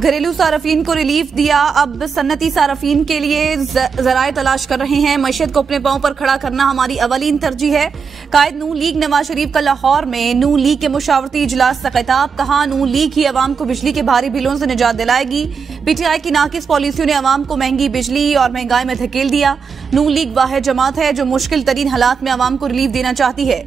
घरेलू सार्फिन को रिलीफ दिया। अब सन्नती सार्फिन के लिए जराए तलाश कर रहे हैं। मैशत को अपने पाओं पर खड़ा करना हमारी अवलीन तरजीह है। कायद नू लीग नवाज़ शरीफ का लाहौर में नू लीग के मुशावरती इजलास का खिताब, कहा नू लीग ही आवाम को बिजली के भारी बिलों से निजात दिलाएगी। पीटीआई की नाकिस पॉलिसियों ने अवाम को महँगी बिजली और महँगाई में धकेल दिया। नू लीग वाहिद जमात है जो मुश्किल तरीन हालात में अवाम को रिलीफ देना चाहती है।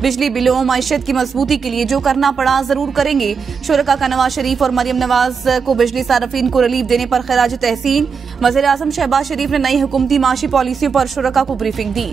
बिजली बिलों मीशत की मजबूती के लिए जो करना पड़ा ज़रूर करेंगे। शुरा का नवाज़ शरीफ और मरियम नवाज़ को बिजली सार्फिन को रिलीफ देने पर खराज तहसीन। वज़ीर अजम शहबाज शरीफ ने नई हुकूमती माशी पॉलिसियों पर शुरा को ब्रीफिंग दी।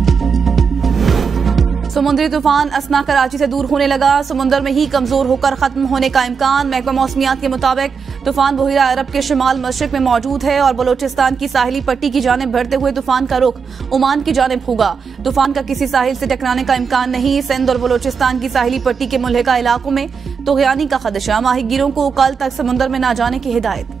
समुद्री तूफ़ान असना कराची से दूर होने लगा। समुद्र में ही कमज़ोर होकर खत्म होने का इम्कान। महकमा मौसमियात के मुताबिक तूफ़ान बहिरा अरब के शुमाल मशरक में मौजूद है और बलोचिस्तान की साहिली पट्टी की जानब बढ़ते हुए तूफ़ान का रुख ओमान की जानब होगा। तूफ़ान का किसी साहिल से टकराने का इम्कान नहीं। सिंध और बलोचिस्तान की साहिली पट्टी के मुलहका इलाकों में तोहयानी का खदशा। माहिगिरों को कल तक समुद्र में न जाने की हिदायत।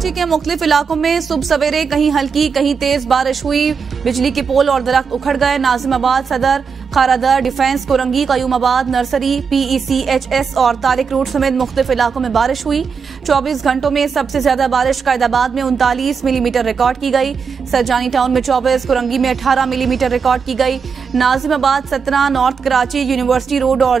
कराची के मुख्तलिफ़ इलाकों में सुबह सवेरे कहीं हल्की, कहीं तेज बारिश हुई। बिजली के पोल और दरख्त उखड़ गए। Nazimabad Saddar Kharadar Defence Korangi, Qayyumabad, Nursery, PECHS और तारिक रोड समेत मुख्तलिफ़ इलाकों में बारिश हुई। 24 घंटों में सबसे ज़्यादा बारिश कायदाबाद में उनतालीस मिलीमीटर रिकॉर्ड की गई। सरजानी टाउन में 24 कुरंगी में 18 मिलीमीटर रिकॉर्ड की गई। Nazimabad, Satna, North Karachi, university road और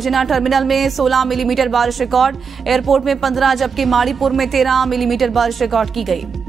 जिना टर्मिनल में 16 मिलीमीटर बारिश रिकॉर्ड। एयरपोर्ट में 15 जबकि माड़ीपुर में 13 मिलीमीटर बारिश रिकॉर्ड की गई।